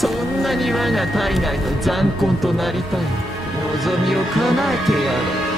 そんなに我が体内の残魂となりたい望みを叶えてやろう。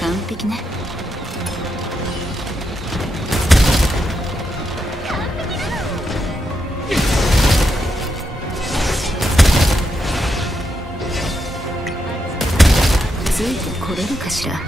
完璧ねついてこれるかしら？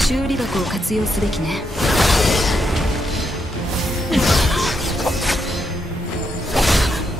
修理箱を活用すべきね。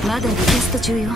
まだリクエスト中よ。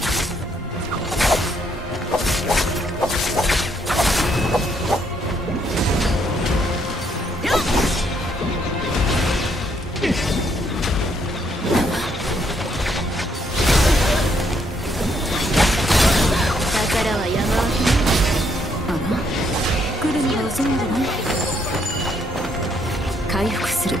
回復する。ち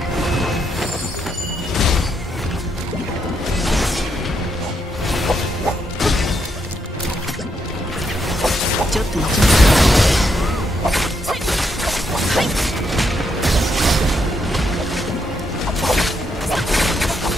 ょっと待ち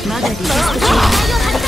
まだリクエスト中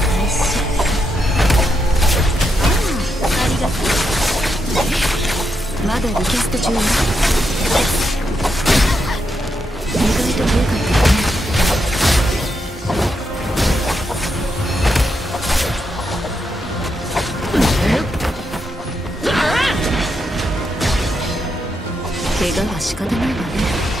怪我は仕方ないわね。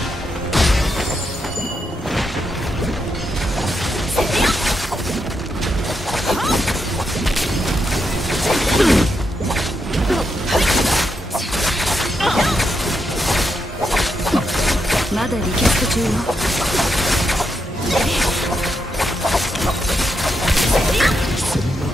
まだリクエスト中よ。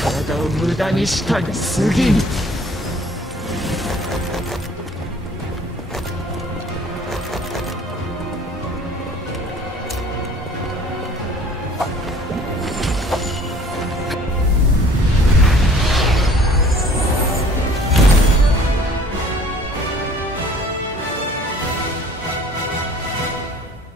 体を無駄にしたに過ぎん